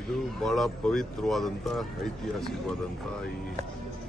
ಇದು ಬಹಳ ಪವಿತ್ರವಾದಂಥ ಐತಿಹಾಸಿಕವಾದಂಥ ಈ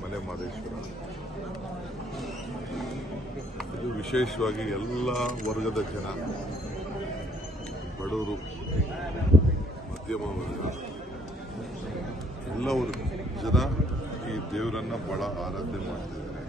ಮಲೆ ಮಹದೇಶ್ವರ ಇದು ವಿಶೇಷವಾಗಿ ಎಲ್ಲ ವರ್ಗದ ಜನ. ಬಡವರು, ಮಧ್ಯಮ ವರ್ಗ. ಎಲ್ಲ ವರ್ಗ ಜನ ಈ ದೇವರನ್ನ ಬಹಳ ಆರಾಧನೆ ಮಾಡ್ತಿದ್ದಾರೆ.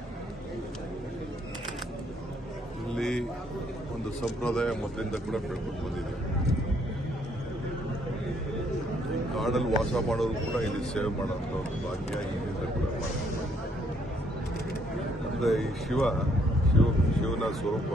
ಇಲ್ಲಿ ಒಂದು ಸಂಪ್ರದಾಯ ಮೊದಲಿಂದ ಕೂಡ ಬೆಳ್ಕೊಂಡು ಬಂದಿದೆ. ಈ ಕಾಡಲ್ಲಿ ವಾಸ ಮಾಡೋರು ಕೂಡ ಇಲ್ಲಿ ಸೇವೆ ಮಾಡೋಂಥ ಒಂದು ಭಾಗ್ಯ ಇಲ್ಲಿಂದ ಕೂಡ ಮಾಡ್ಕೊಂಡು ಅಂದರೆ ಈ ಶಿವ ಶಿವ, ಶಿವನ ಸ್ವರೂಪ.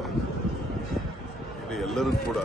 ಇಲ್ಲಿ ಎಲ್ಲರೂ ಕೂಡ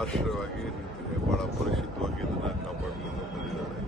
ಆಶ್ರಯವಾಗಿ ನಿಂತಿದೆ. ಬಹಳ ಪರಿಶುದ್ಧವಾಗಿ ಇದನ್ನು ಕಾಪಾಡಿಕೊಂಡು ಬಂದಿದ್ದಾರೆ.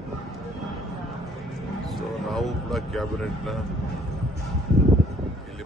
ಸೊ ನಾವು ಕೂಡ ಕ್ಯಾಬಿನೆಟ್ನ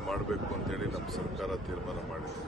ಮಾಡಬೇಕು ಅಂತೇಳಿ ನಮ್ಮ ಸರ್ಕಾರ ತೀರ್ಮಾನ ಮಾಡಿದೆ.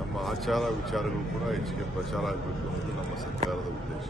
ನಮ್ಮ ಆಚಾರ ವಿಚಾರಗಳು ಕೂಡ ಹೆಚ್ಚಿಗೆ ಪ್ರಚಾರ ಆಗಬೇಕು ಅನ್ನೋದು ನಮ್ಮ ಸರ್ಕಾರದ ಉದ್ದೇಶ.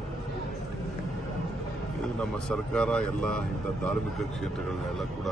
ಇದು ನಮ್ಮ ಸರ್ಕಾರ ಎಲ್ಲ ಇಂಥ ಧಾರ್ಮಿಕ ಕ್ಷೇತ್ರಗಳನ್ನೆಲ್ಲ ಕೂಡ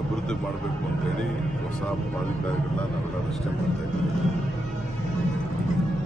ಅಭಿವೃದ್ಧಿ ಮಾಡಬೇಕು ಅಂತೇಳಿ ಹೊಸ ಪ್ರಾಧಿಕಾರಗಳನ್ನ ನಾವೆಲ್ಲ ರಚನೆ ಮಾಡ್ತಾ ಇದ್ದೀವಿ.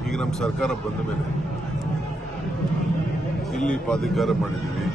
ಈಗ ನಮ್ಮ ಸರ್ಕಾರ ಬಂದ ಮೇಲೆ ಇಲ್ಲಿ ಪ್ರಾಧಿಕಾರ ಮಾಡಿದ್ದೀವಿ.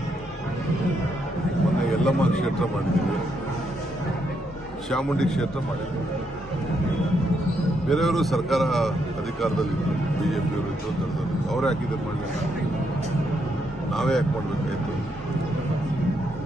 ಮೊನ್ನೆ ಯಲ್ಲಮ್ಮ ಕ್ಷೇತ್ರ ಮಾಡಿದ್ದೀವಿ. ಚಾಮುಂಡಿ ಕ್ಷೇತ್ರ ಮಾಡಿದ್ರು. ಬೇರೆಯವರು ಸರ್ಕಾರ ಅಧಿಕಾರದಲ್ಲಿ ಬಿಜೆಪಿಯವರು ಇದ್ರು. ಅಂತ ಅವರೇ ಹಾಕಿದ್ರು ಮಾಡಲಿಲ್ಲ ನಾವೇ ಯಾಕೆ ಮಾಡಬೇಕಾಯ್ತು?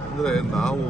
ಅಂದರೆ ನಾವು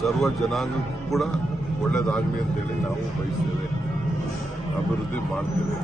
ಸರ್ವ ಜನಾಂಗ ಕೂಡ ಒಳ್ಳೇದಾಗಲಿ ಅಂತೇಳಿ ನಾವು ಬಯಸ್ತೇವೆ. ಅಭಿವೃದ್ಧಿ ಮಾಡ್ತೇವೆ.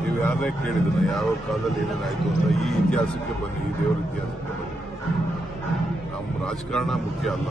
ನೀವು ಯಾರನ್ನೇ ಕೇಳಿದ್ರೆ ಯಾವ ಕಾಲದಲ್ಲಿ ಏನೇನಾಯಿತು ಅಂತ ಈ ಇತಿಹಾಸಕ್ಕೆ ಬನ್ನಿ, ಈ ದೇವರ ಇತಿಹಾಸಕ್ಕೆ ಬನ್ನಿ. ನಮ್ಮ ರಾಜಕಾರಣ ಮುಖ್ಯ ಅಲ್ಲ.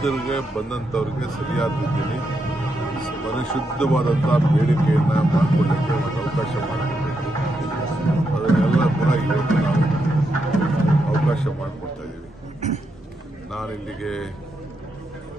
ಭಕ್ತರಿಗೆ ಬಂದಂಥವ್ರಿಗೆ ಸರಿಯಾದ ರೀತಿಯಲ್ಲಿ ಪರಿಶುದ್ಧವಾದಂಥ ಬೇಡಿಕೆಯನ್ನು ಮಾಡಿಕೊಳ್ಳಿಕ್ಕೆ ಅವಕಾಶ ಮಾಡಿಕೊಡ್ಬೇಕು. ಅದನ್ನೆಲ್ಲ ಕೂಡ ಇವತ್ತು ನಾವು ಅವಕಾಶ ಮಾಡಿಕೊಡ್ತಾ ಇದ್ದೀವಿ ನಾನು ಇಲ್ಲಿಗೆ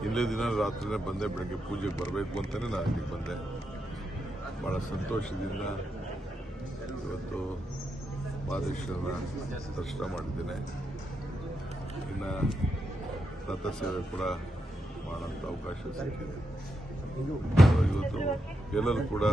ಇಲ್ಲೇ ದಿನ ರಾತ್ರಿನೇ ಬಂದೆ, ಬೆಳಗ್ಗೆ ಪೂಜೆಗೆ ಬರಬೇಕು ಅಂತಲೇ ನಾನು ಇಲ್ಲಿಗೆ ಬಂದೆ. ಭಾಳ ಸಂತೋಷದಿಂದ ಇವತ್ತು ಮಾದೇಶ್ವರನ ದರ್ಶನ ಮಾಡಿದ್ದೇನೆ. ಇನ್ನು ರಥಸೇವೆ ಕೂಡ ಮಾಡುವಂಥ ಅವಕಾಶ ಸಿಕ್ಕಿದೆ. ಇವತ್ತು ಎಲ್ಲರೂ ಕೂಡ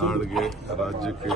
ನಾಡಿಗೆ ರಾಜ್ಯಕ್ಕೆ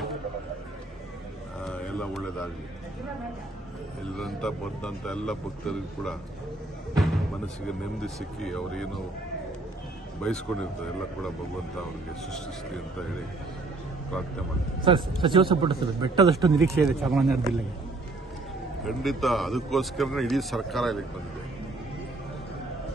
ಎಲ್ಲ ಒಳ್ಳೆಯದಾಗಲಿ ಎಲ್ಲರಂತ ಬಂದಂಥ ಎಲ್ಲ ಭಕ್ತರಿಗೂ ಕೂಡ ಮನಸ್ಸಿಗೆ ನೆಮ್ಮದಿ ಸಿಕ್ಕಿ ಅವರೇನು ಬಯಸ್ಕೊಂಡಿರ್ತಾರೆ ಎಲ್ಲ ಕೂಡ ಭಗವಂತ ಅವರಿಗೆ ಸೃಷ್ಟಿಸಲಿ ಅಂತ ಹೇಳಿ ಪ್ರಾರ್ಥನೆ ಮಾಡ್ತೀನಿ. ಸರ್ ಸಚಿವ ಸಂಪುಟ ಸಭೆ ಬೆಟ್ಟದಷ್ಟು ನಿರೀಕ್ಷೆ ಇದೆ ಚಾಮರಾಜನಗರ ಜಿಲ್ಲೆಗೆ. ಖಂಡಿತ ಅದಕ್ಕೋಸ್ಕರನೇ ಇಡೀ ಸರ್ಕಾರ ಇಲ್ಲಿಗೆ ಬಂದಿದೆ.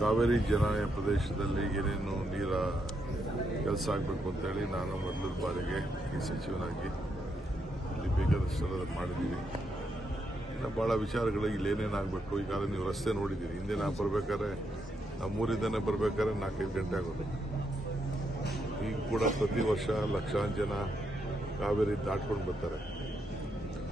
ಕಾವೇರಿ ಜಲಾನಯ ಪ್ರದೇಶದಲ್ಲಿ ಏನೇನು ನೀರ ಕೆಲಸ ಆಗಬೇಕು ಅಂತೇಳಿ ನಾನು ಮೊದಲ ಬಾರಿಗೆ ಈ ಸಚಿವನಾಗಿ ಇಲ್ಲಿ ಬೇಕಾದಷ್ಟೆಲ್ಲ ಮಾಡಿದ್ದೀನಿ. ಇನ್ನು ಭಾಳ ವಿಚಾರಗಳು ಇಲ್ಲಿ ಏನೇನಾಗಬೇಕು ಈಗಾಗಲೇ ನೀವು ರಸ್ತೆ ನೋಡಿದ್ದೀರಿ. ಹಿಂದೆ ನಾವು ಬರ್ಬೇಕಾದ್ರೆ, ನಮ್ಮೂರಿಂದನೇ ಬರಬೇಕಾದ್ರೆ ನಾಲ್ಕೈದು ಗಂಟೆ ಆಗೋದು. ಈಗ ಕೂಡ ಪ್ರತಿ ವರ್ಷ ಲಕ್ಷಾಂತರ ಜನ ಕಾವೇರಿ ದಾಟ್ಕೊಂಡು ಬರ್ತಾರೆ.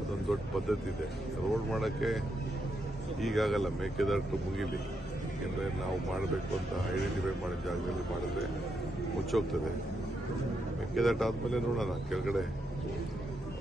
ಅದೊಂದು ದೊಡ್ಡ ಪದ್ಧತಿ ಇದೆ. ರೋಡ್ ಮಾಡೋಕ್ಕೆ ಈಗಾಗಲ್ಲ ಮೇಕೆದಾಟು ಮುಗಿಲಿ. ಯಾಕೆಂದರೆ ನಾವು ಮಾಡಬೇಕು ಅಂತ ಐಡೆಂಟಿಫೈ ಮಾಡಿದ ಜಾಗದಲ್ಲಿ ಮಾಡಿದ್ರೆ ಮುಚ್ಚೋಗ್ತದೆ. ಮೆಕ್ಕೆದಾಟ ಆದಮೇಲೆ ನೋಡೋಣ. ಕೆಳಗಡೆ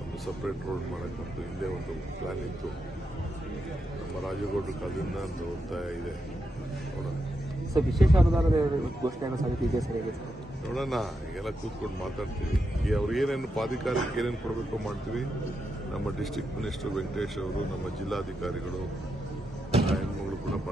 ಒಂದು ಸಪ್ರೇಟ್ ರೋಡ್ ಮಾಡೋಕ್ಕಂತೂ ಹಿಂದೆ ಒಂದು ಪ್ಲ್ಯಾನ್ ಇತ್ತು. ನಮ್ಮ ರಾಜಗೌಡರ ಕಾಲದಿಂದ ಒಂದು ಒತ್ತಾಯ ಇದೆ. ನೋಡೋಣ. ಸರ್ ವಿಶೇಷ ಅನುದಾನದ ಘೋಷಣೆ ಆಗೋ ಸಾಧ್ಯತೆ ಇದೆ ಸರ್ ಹೇಗೆ ಸರ್? ನೋಡೋಣ. ಈಗೆಲ್ಲ ಕೂತ್ಕೊಂಡು ಮಾತಾಡ್ತೀವಿ. ಈಗ ಅವ್ರು ಏನೇನು ಪ್ರಾಧಿಕಾರಕ್ಕೆ ಏನೇನು ಕೊಡಬೇಕು ಮಾಡ್ತೀವಿ. ನಮ್ಮ ಡಿಸ್ಟ್ರಿಕ್ಟ್ ಮಿನಿಸ್ಟರ್ ವೆಂಕಟೇಶ್ ಅವರು ನಮ್ಮ ಜಿಲ್ಲಾಧಿಕಾರಿಗಳು